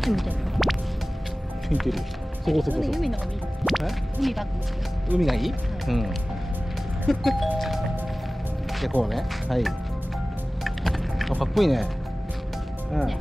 ち向いてる見てるそこそこそ海こ海の方見るえ海バック海がいいはいうん。でこうねはいあかっこいいねうん、ね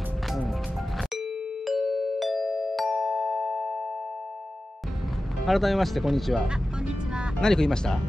うん。改めましてこん。にちはこん。にちは何食いました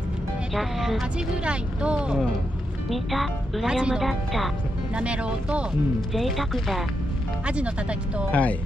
えっ、ジャスとアジフライとうん。見た裏山だったなめろうとうん。贅沢だアジのたたきとはい。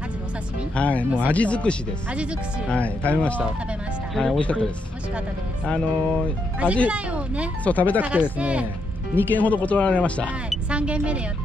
アジのお刺身？はいもう味尽くしです。アジ尽くしはい食べました。を食べました、はい美味しかったです。美味しかったです。あのー、アジフライをねそう食べたくてですね2軒ほど断られました。はい、3軒目でやっと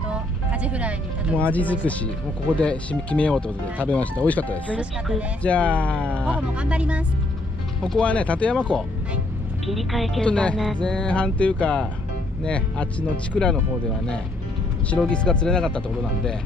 アジフライにたどり着きました。もう味尽くしもうここで締め決めようということで食べました。美味しかったです。美味しかったです。じ午ゃあ後も頑張ります。ここはね立山湖。切り替えちょっとね。前半というかねあっちの千倉の方ではね白ギスが釣れなかったってことなんで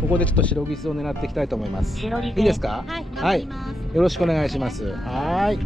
ここでちょっと白ギスを狙っていきたいと思います。いいですか？はい頑張ります、よろしくお願いします。はーい。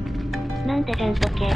なんでじゃんとけ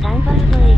頑張るぞい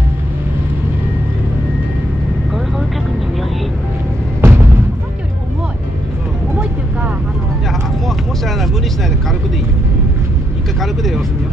後方確認よし。さっきより重い。重いっていうかあのいやもうもしあれなら無理しないで軽くでいい。よ一回軽くで様子見よう。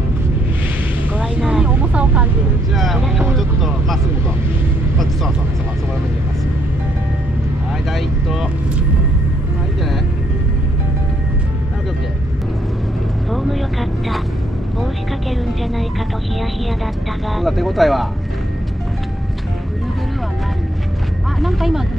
怖いな。重さを感じる。じゃあもうちょっとまっすぐ向こうヒヤヒヤだったどうがだ手応えは？ぐるぐるはない。あなんか今でも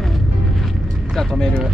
じゃあ止める。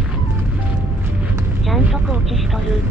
ちゃんとコーチしとる。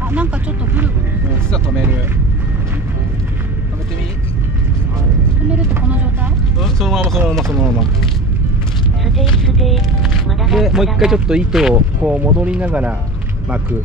あなんかちょっとぐるぐるうん実は止める。止めてみ？止めるってこの状態？うんそのままそのままそのまま。ステイステイまだだったでもう一回ちょっとと糸をこう戻りながら巻く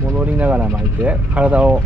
戻りながら巻いて体を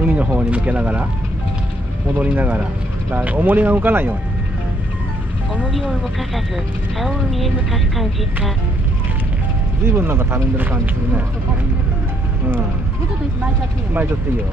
海の方に向けながら戻りながらだ重りが動かないように。重りを動かさず竿を海へ向かす感じか。随分なんかたるんでる感じするね。そうん。巻いちゃっていいよ。巻いちゃっていいよ。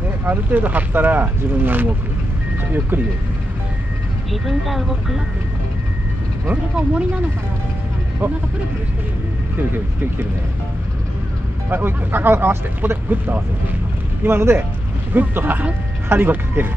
である程度張ったら自分が動く。ゆっくり自分が動く？それが重りなのかな。なんかプルプルしてるよね。来てる来てる来てる来てるねあおいああ合わせてここでグッと合わせる今のでグッとは針をかける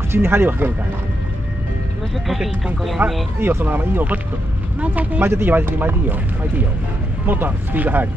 口に針をかけるから難しいとこやねいいよそのままいいよポッと巻いちゃっていい巻いてっていいよ巻いていいよ巻いていいよもっとスピード速く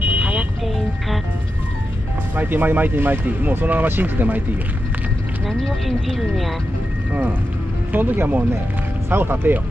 流行ってええんか巻いて巻いて巻いて巻いていいもうそのまま信じて巻いていいよ何を信じるんやうんその時はもうね竿を立てよ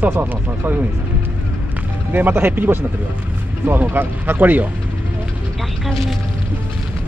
そうそうそうそうそういうふうにさでまたへっぴり腰になってるよそうそうかかっこいいよ。確かに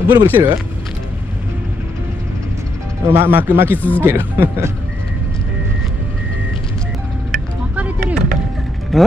ブルブル来てる？ま、巻く巻き続ける。巻かれてるよね。うん？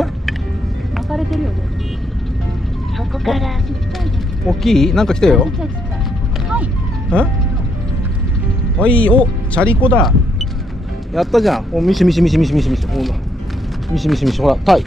巻かれてるよね。そこから。大きい？なんか来たよ。はい。うん？おいおチャリコだ。やったじゃん。おミシミシミシミシミシミシミシミシミシほらタイ。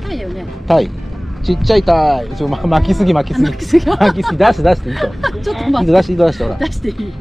タイだよね。タイちっちゃいたい。ちょ、ま、巻きすぎ巻きすぎ。巻きすぎ。巻きすぎ出して出していいと。ちょっと待って。出していい出してほら。出していい。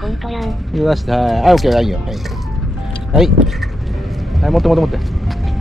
本当やん。出してはい。はいオッケーないよ。はい。はい。はい、持って持って持って。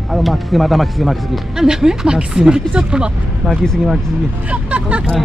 あの巻きすぎまた巻きすぎ巻きすぎ。あダメ？巻きすぎ。ちょっと待って。巻きすぎ巻きすぎ。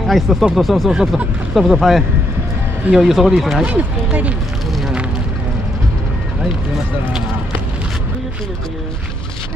はいストップストップストップストップストップストップはい。いいよいいよそこでいいですね。はい。はい釣れました。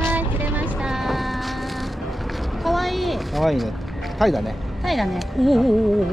はい釣れました。かわいいかわいいね。タイだね。タイだね。おおおおお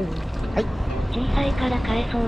小さい。から買えそう。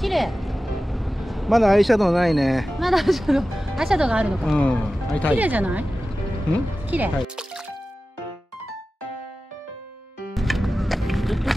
綺麗。まだアイシャドウないね。まだアイシャドウアイシャドウがあるのか。うん。綺麗じゃない？うん？綺麗。はい。映っ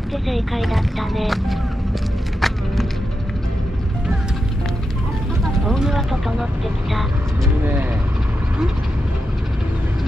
て正解だったね。フォームは整ってきた。いいね。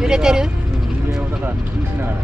揺れてる？をだから気にしながら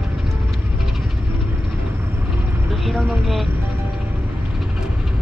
後ろもね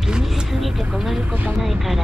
気にしすぎて困ることないから。じ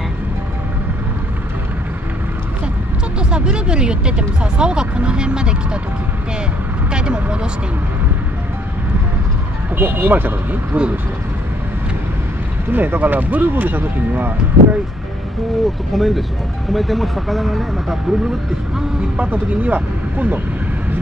ゃあちょっとさブルブル言っててもさ竿がこの辺まで来た時って一回でも戻していいの？ここここまで来た時？にブルブルして。でねだからブルブルした時には一回こう止めるでしょ？止めてもし魚がねまたブルブルって引っ張った時には今度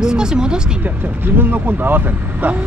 少し戻していい？自分の今度合わせるだから引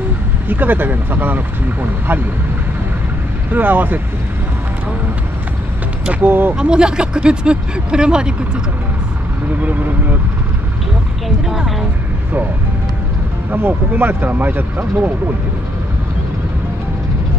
っ掛けてあげるの魚の口に今度針を。それを合わせて。だこあもうなんかくっつ車にくっついちゃった。うブルブルブルブル。そうだもうここまで来たら巻いちゃったどこどこ行って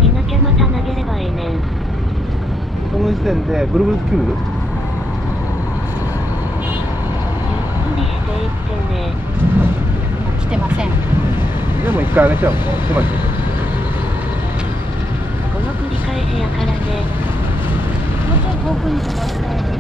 るいなきゃまた投げればええねん。この時点でブルブルって来るゆっくりしていってね。来てません。でも一回上げちゃうもうこの繰り返しやからね。もうちょい遠くに飛ばしたいです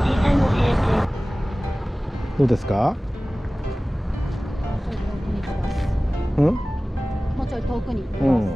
おじさん教えて。どうですかもうん？もうちょい遠くにうん。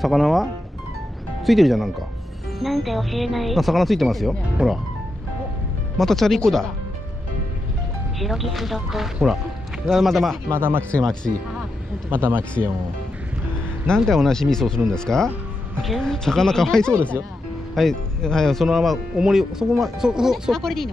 魚は？ついてるじゃんなんか。なんで教えない？あ魚ついてますよ。ほら。またチャリコだ白ギスどこほら。あまたままた巻きすぎ巻きすぎまた巻きすぎよ何回同じミスをするんですか？魚かわいそうですよ。はいはいそのまま重りそこまそそそあこれで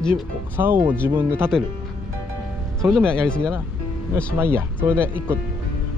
じ竿を自分で立てる。それでもややりすぎだな。よしまあいいや。それで一個。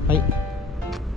はい。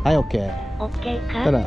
はいオッケー。オッケーかたら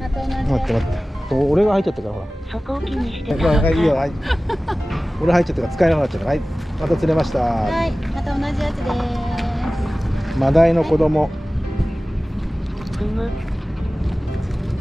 また同じやつ待って待って。お俺が入っちゃったからほら。そこを気にしていいよはい俺入っちゃったから使えなくなっちゃった。はい。また釣れました。はい。また同じやつです。マダイの子供。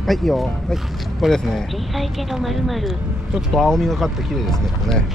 はい。いいよ。はい。これですね。小さいけどまるまるちょっと青みがかって綺麗ですねこれね。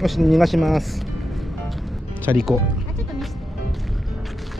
よし逃がします。チャリコあちょっと見せて。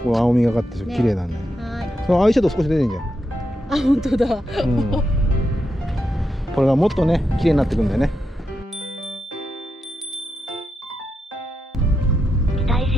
こう青みがかってね綺麗だね。はい。そうアイシャドウ少し出てんじゃん。あ本当だ。うん。これがもっとね綺麗になってくんだよね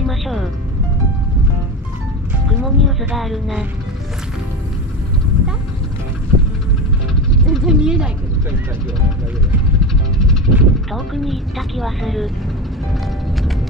しましょう。雲に渦があるな。全然見えないけど。遠くに行った気はする。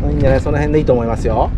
いいんじゃない？その辺でいいと思いますよ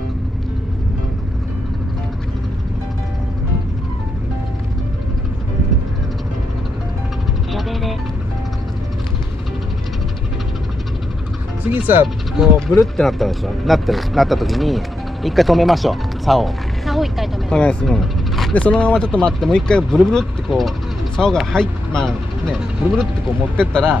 次さこうブルってなったでしょ？なったなった時に一回止めましょう。竿を。竿を一回止める。止めます。うん。でそのままちょっと待ってもう一回ブルブルってこう竿が入っまあねブルブルってこう持ってったら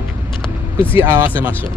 次合わせましょう。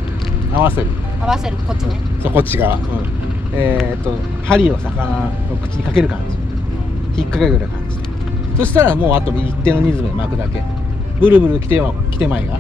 合わせる。合わせるこっちね。そうこっち側、うん、えーっと針を魚の口にかける感じ。引っ掛ける感じ。そしたらもうあと一定のリズムで巻くだけ。ブルブル来ては来てまいが。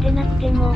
来てなくても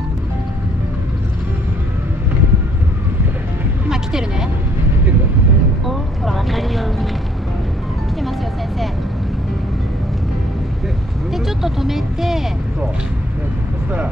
今来てるね。おおわかるように来てますよ先生。でちょっと止めて。そう。そしたら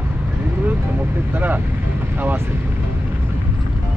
ブルブルって持ってったら合わせ。る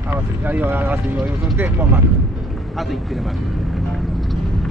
合わせるあいいよ合わせるよそれでもう巻くあと一手で巻く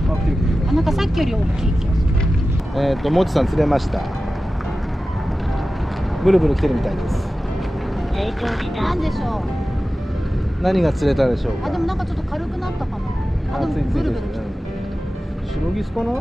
巻く来てる来てるあなんかさっきより大きい気がするえーっともちさん釣れましたブルブル来てるみたいです成長したなんでしょう何が釣れたでしょうあでもなんかちょっと軽くなったかも。あでもついつい。てるブルブル来てるうん。白ギスかな？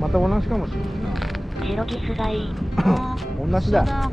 また同じかもしれない白ギスがいい。同じだ。だ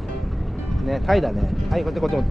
ねタイだね。はいこっちこっち。も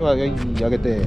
うわいいあげて。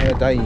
あげたい。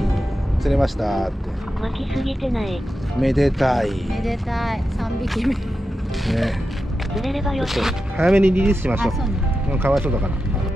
釣れました。って巻きすぎてない。めでたい。めでたい。三匹目。ね。釣れればよし。早めにリリースしましょう。あそうね。うんかわいそうだから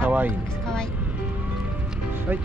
はいかわいいかわい。いはい。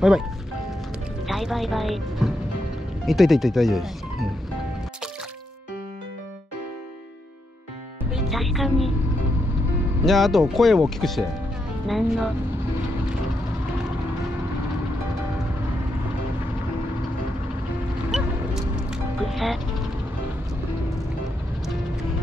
バイバイ。大バイバイ。いったいったいった大丈夫です、確かにうん、じゃああと声を大きくして。なんの草。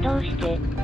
どうして？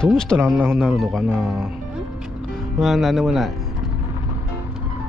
どうしたらあんなふうになるのかな？まあなんでもない。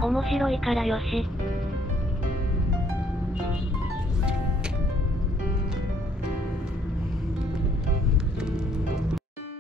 面白いからよし。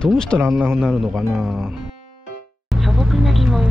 どうしたらあんな風になるのかな？素朴な疑問。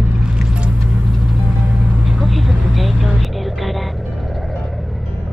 少しずつ成長してるから。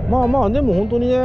まあまあでも本当にね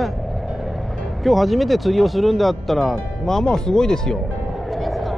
今日初めて釣りをするんだったらまあまあすごいですよ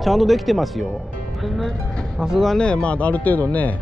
ちゃんとできてますよふむ。さすがねまあある程度ね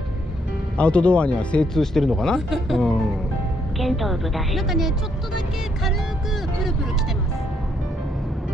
アウトドアには精通してるのかな うん剣道部だしなん。かねちょっとだけ軽くプルプル来てま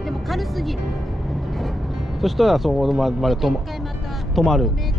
すでも軽すぎるそしたらそこままで止ま一回また止まる止めて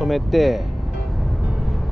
止めて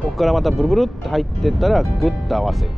ここからまたブルブルって入ってったらグッと合わせる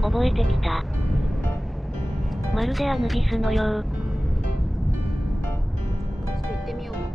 覚えてきた。まるでアヌビスのよう。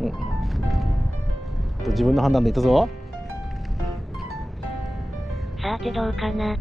うと自分の判断でいったぞ。さてどうかな。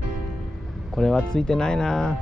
これはついてないな。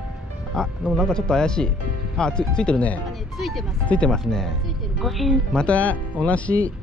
あでもなんかちょっと怪しい。あつついてるね。なんかねついてます。ついてますね。ついてる。ご神、また同じ。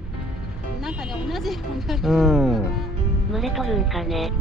なんかね同じ。同じうん。群れとるんかね。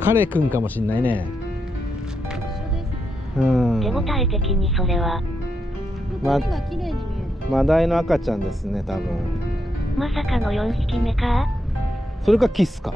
彼くんかもしんないね。一緒ですね。うん。手応え的にそれは。ま髪が綺麗にマダイの赤ちゃんですね多分。まさかの4匹目か？それかキスか。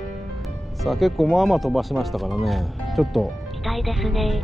さあ結構まあまあ飛ばしましたからね。ちょっと。期待ですね。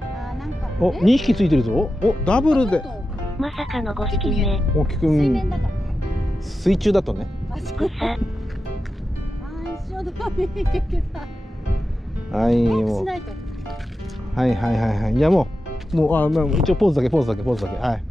あーなんかおえ？2匹ついてるぞ。おダブルで。まさかの5匹目。大きく水面だか。ら水中だとねはいもう。はいはいはいはい。いやもうもうあ、まあ、一応ポーズだけポーズだけポーズだけ。はい。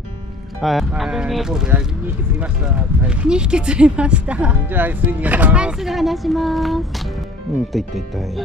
はい。危ねえポーズはい2匹つきました。はい。2匹釣りました。はじゃあ水にやります。いすぐ話します。うんいったいったいった。はい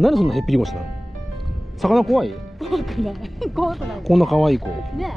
なんでそんなへっぴり腰なの？魚怖い？怖くない。怖くない。こんな可愛い子。ね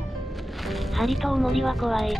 ハリと森は怖い。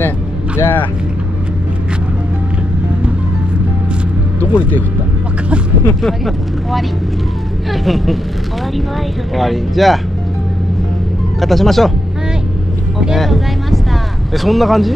ね。じゃあ。どこに手振った？わかんない。終わり。終わり。の合図終わり。じゃあ片しましょう。はい。ありがとうございました。えそんな感じ？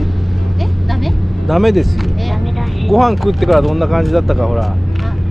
えダメ？ダメですよ。えダメだし。ご飯食ってからどんな感じだったかほら。あ。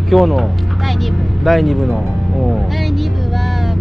今日の。第2部。第2部の。うん。第2部は、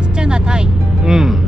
えっと、ちっちゃなタイ。うん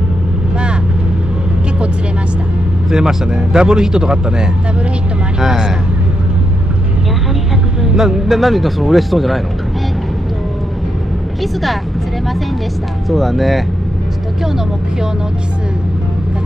釣れましたね。ダブルヒットとかあったね。ダブルヒットもありました、はやはり作文。なな何かその嬉しそうじゃないの？えっとキスが釣れませんでした。そうだね。ちょっと今日の目標のキス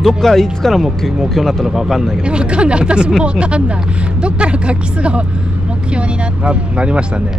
どっからいつから目標目標になったのかわかんないけえど、ね、わかんない。私もわかんない。どっからかキスが目標になって。ななりましたね。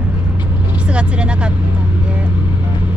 キスが釣れなかったんで。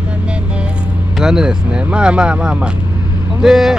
残念です。残念ですね。まあまあまあまあ。思で。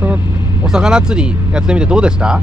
そのお魚釣りやってみてどうでした？あ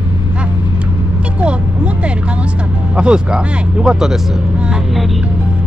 結構思ったより楽しかった。あそうですか、はい。よかったです。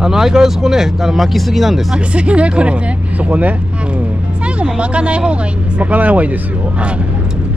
あの相変わらずそこねあの巻きすぎなんですよ。巻きすぎねこれね。うん。そこね、はい。うん。最後も巻かない方がいいんです巻かない方がいいですよ。はい、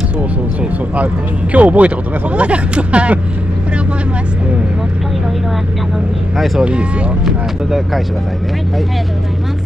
そうそうそうそう。あ今日覚えたことねそれね。覚えたことはい。これ覚えました。うん。もっといろいろあったのに。はいそうでいいですよ。はい。それでは返してくださいね。はい、はい、ありがとうございます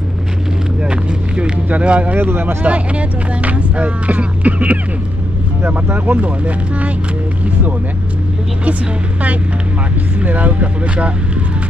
じゃあ今日一日あれはありがとうございました、はいありがとうございました。ははい。じゃあまた今度はね、い、えーキスをね。釣りこそ。はい。まあキス狙うかそれか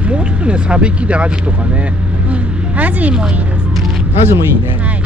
もうちょっとねサビキでアジとかね。うん、アジもいいですアジもいいね、はい。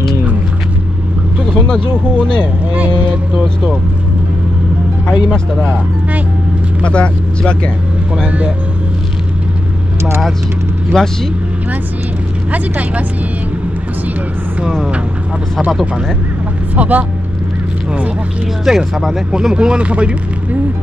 うん。ちょっとそんな情報をね、えーっとちょっと入りましたらはい。また千葉県この辺で。まあアジイワシ？うんイワシ。アジかイワシ欲しいです。あとサバとかね。サバ。うん。ちっちゃいけどサバね。こでもこのぐらいのサバいるよ。うん。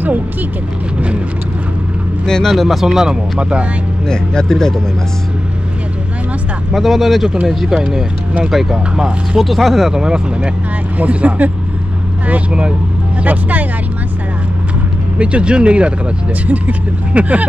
それ大きいけど。うん。ねなんでまあそんなのもまたはい。ねやってみたいと思います。ありがとうございました。またまたねちょっとね次回ね何回かまあスポット参戦だと思いますんでね。はい。もっちさん。よろしくお願いましたます機会がありましたら。一応準レギュラーって形で。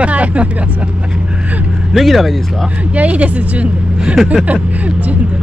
はい。お願いしまレギュラーがいいですか？すいやいいです。順で。順で。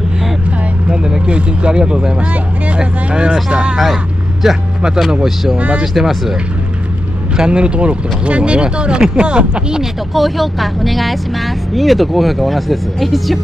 はい。なんでね今日一日ありがとうございました。はいありがとうございました。はいはい。じゃあまたのご視聴お待ちしてます、チャンネル登録とかチャンネル登録といいねと高評価お願いします。いいねと高評価同じです。以上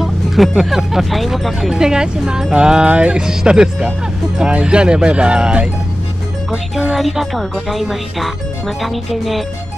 最後雑お願いします。はーい。下ですか？はい。じゃあねバイバイ。ご視聴ありがとうございました。また見てね。